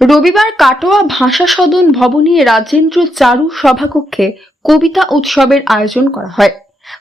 রবিবার কাটোয়া ভাষা সদন ভবনে রাজেন্দ্র চারু সভাকক্ষে কবিতা উৎসবের আয়োজন করা হয়।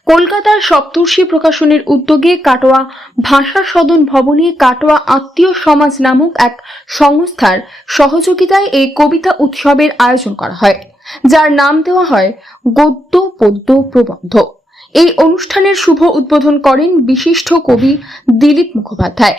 কলকাতার সপ্তর্ষি প্রকাশনের উদ্যোগে কাটোয়া ভাষা সদন ভবনে কাটোয়া আত্মীয় সমাজ নামক এক সংস্থার সহযোগিতায় এই কবিতা উৎসবের আয়োজন করা হয়, যার নাম দেওয়া হয় গদ্য পদ্য প্রবন্ধ। এই অনুষ্ঠানের শুভ উদ্বোধন করেন বিশিষ্ট কবি দিলীপ মুখোপাধ্যায়।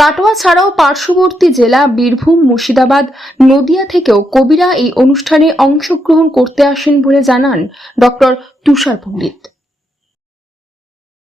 কাটোয়া ছাড়াও পার্শ্ববর্তী জেলা বীরভূম, মুর্শিদাবাদ, নদিয়া থেকেও কবিরা এই অনুষ্ঠানে অংশগ্রহণ করতে আসেন বলে জানান ডক্টর তুষার পণ্ডিত।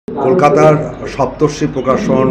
কলকাতার সপ্তর্ষি প্রকাশন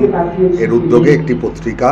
এর উদ্যোগে একটি পত্রিকা,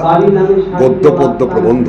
গদ্য পদ্য প্রবন্ধ।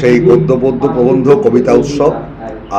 সেই গদ্য পদ্য প্রবন্ধ কবিতা উৎসব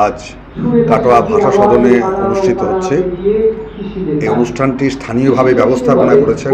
আজ কাটোয়া ভাষা সদনে অনুষ্ঠিত হচ্ছে। এই অনুষ্ঠানটি স্থানীয়ভাবে ব্যবস্থাপনা করেছেন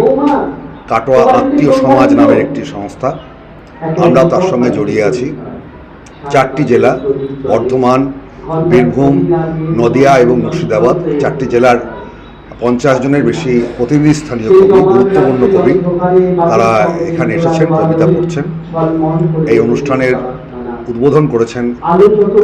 কাটোয়া আত্মীয় সমাজ নামের একটি সংস্থা। আমরা তার সঙ্গে জড়িয়ে আছি। চারটি জেলা, বর্ধমান, বীরভূম, নদিয়া এবং মুর্শিদাবাদ। চারটি জেলার পঞ্চাশ জনের বেশি প্রতিনিধি স্থানীয় কবি, গুরুত্বপূর্ণ কবি। তারা এখানে এসেছেন, কবিতা পড়ছেন। এই অনুষ্ঠানের উদ্বোধন করেছেন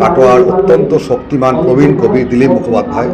কাটোয়ার অত্যন্ত শক্তিমান প্রবীণ কবি দিলীপ মুখোপাধ্যায়।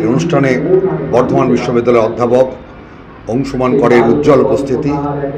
এই অনুষ্ঠানে বর্ধমান বিশ্ববিদ্যালয়ের অধ্যাপক অংশমান করের উজ্জ্বল উপস্থিতি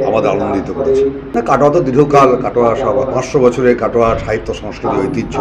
আমাদের আনন্দিত করেছে। কাটোয়া তো দীর্ঘকাল, কাটোয়া সব পাঁচশো বছরের কাটোয়া সাহিত্য, সংস্কৃতি, ঐতিহ্য,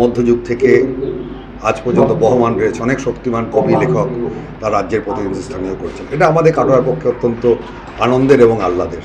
মধ্যযুগ থেকে আজ পর্যন্ত বহমান রয়েছে। অনেক শক্তিমান কবি, লেখক তার রাজ্যের প্রতিনিধি স্থানীয় করছেন। এটা আমাদের কাটোয়ার পক্ষে অত্যন্ত আনন্দের এবং আহ্লাদের।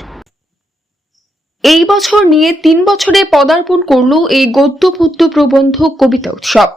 এই বছর নিয়ে তিন বছরে পদার্পণ করল এই গদ্য পদ্য প্রবন্ধ কবিতা উৎসব।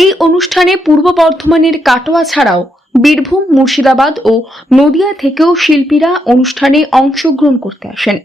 এই অনুষ্ঠানে পূর্ব বর্ধমানের কাটোয়া ছাড়াও বীরভূম, মুর্শিদাবাদ ও নদিয়া থেকেও শিল্পীরা অনুষ্ঠানে অংশগ্রহণ করতে আসেন।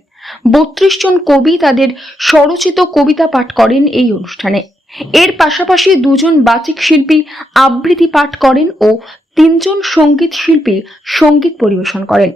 বত্রিশ জন কবি তাদের স্বরচিত কবিতা পাঠ করেন এই অনুষ্ঠানে। এর পাশাপাশি দুজন বাচিক শিল্পী আবৃত্তি পাঠ করেন ও তিনজন সংগীত শিল্পী সংগীত পরিবেশন করেন।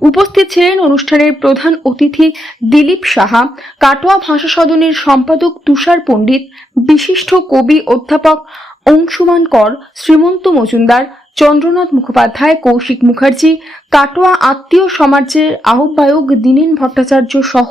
উপস্থিত ছিলেন অনুষ্ঠানের প্রধান অতিথি দিলীপ সাহা, কাটোয়া ভাষা সদনের সম্পাদক তুষার পণ্ডিত, বিশিষ্ট কবি অধ্যাপক অংশুমান কর, শ্রীমন্ত মজুমদার চন্দ্রনাথ মুখোপাধ্যায়, কৌশিক মুখার্জি, কাটোয়া আত্মীয় সমাজের আহ্বায়ক দীনেন ভট্টাচার্য সহ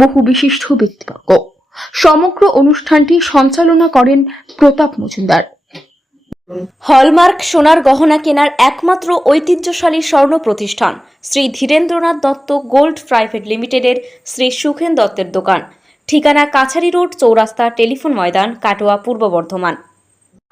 বহু বিশিষ্ট ব্যক্তিবর্গ। সমগ্র অনুষ্ঠানটি সঞ্চালনা করেন প্রতাপ মজুমদার। হলমার্ক সোনার গহনা কেনার একমাত্র ঐতিহ্যশালী স্বর্ণ প্রতিষ্ঠান শ্রী ধীরেন্দ্রনাথ দত্ত গোল্ড প্রাইভেট লিমিটেডের শ্রী সুখেন দত্তের দোকান। ঠিকানা কাছারি রোড চৌরাস্তা টেলিফোন ময়দান, কাটোয়া, পূর্ব বর্ধমান।